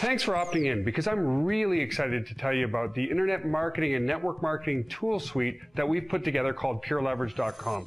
Thanks for opting in because I'm really excited to tell you about the internet marketing and network marketing tool suite that we've put together called pureleverage.com.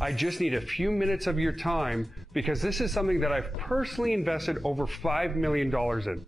I just need a few minutes of your time because this is something that I've personally invested over $5 million in.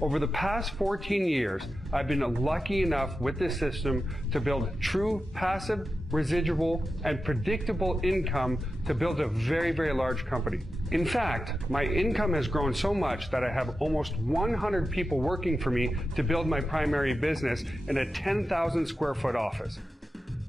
Over the past 14 years, I've been lucky enough with this system to build true passive, residual, and predictable income to build a very, very large company. In fact, my income has grown so much that I have almost 100 people working for me to build my primary business in a 10,000 square foot office.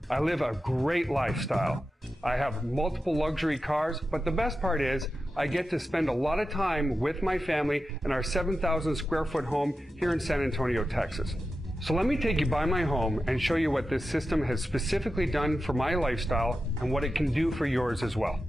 I live a great lifestyle. I have multiple luxury cars, but the best part is I get to spend a lot of time with my family in our 7,000 square foot home here in San Antonio, Texas. So let me take you by my home and show you what this system has specifically done for my lifestyle and what it can do for yours as well.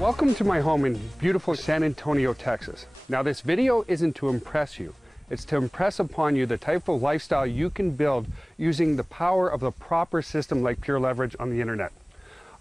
Welcome to my home in beautiful San Antonio, Texas. Now this video isn't to impress you. It's to impress upon you the type of lifestyle you can build using the power of the proper system like Pure Leverage on the internet.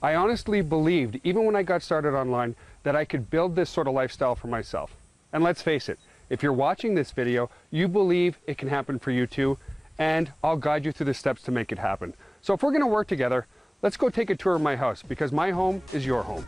I honestly believed, even when I got started online, that I could build this sort of lifestyle for myself. And let's face it, if you're watching this video, you believe it can happen for you too, and I'll guide you through the steps to make it happen. So if we're gonna work together, let's go take a tour of my house because my home is your home.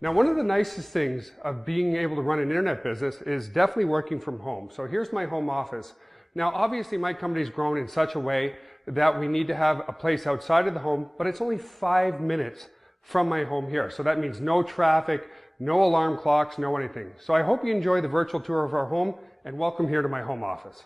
Now, one of the nicest things of being able to run an internet business is definitely working from home. So here's my home office. Now, obviously my company's grown in such a way that we need to have a place outside of the home, but it's only five minutes from my home here. So that means no traffic, no alarm clocks, no anything. So I hope you enjoy the virtual tour of our home and welcome here to my home office.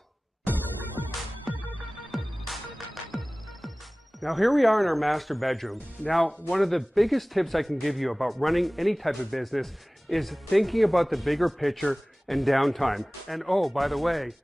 Now here we are in our master bedroom. Now, one of the biggest tips I can give you about running any type of business is thinking about the bigger picture and downtime. And oh, by the way,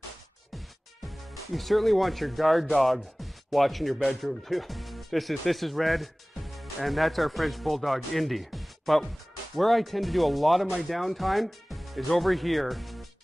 you certainly want your guard dog watching your bedroom too. This is, this is Red, and that's our French Bulldog, Indy. But where I tend to do a lot of my downtime is over here.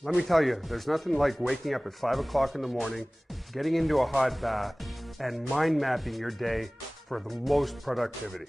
Let me tell you, there's nothing like waking up at five o'clock in the morning, getting into a hot bath, and mind mapping your day for the most productivity.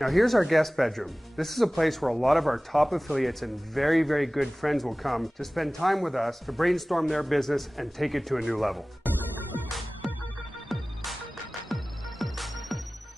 Now here's our guest bedroom. This is a place where a lot of our top affiliates and very, very good friends will come to spend time with us to brainstorm their business and take it to a new level.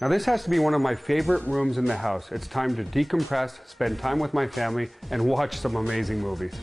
Now this has to be one of my favorite rooms in the house. It's time to decompress, spend time with my family, and watch some amazing movies.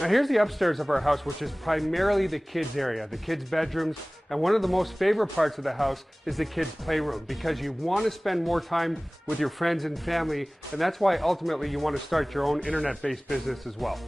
Now here's the upstairs of our house, which is primarily the kids area, the kids bedrooms. And one of the most favorite parts of the house is the kids playroom because you want to spend more time with your friends and family. And that's why ultimately you want to start your own internet-based business as well.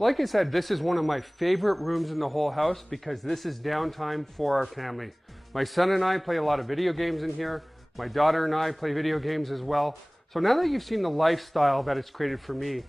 Like I said, this is one of my favorite rooms in the whole house because this is downtime for our family. My son and I play a lot of video games in here. My daughter and I play video games as well. So now that you've seen the lifestyle that it's created for me,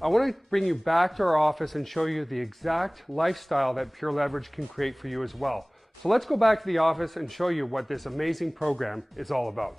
I want to bring you back to our office and show you the exact lifestyle that Pure Leverage can create for you as well. So let's go back to the office and show you what this amazing program is all about.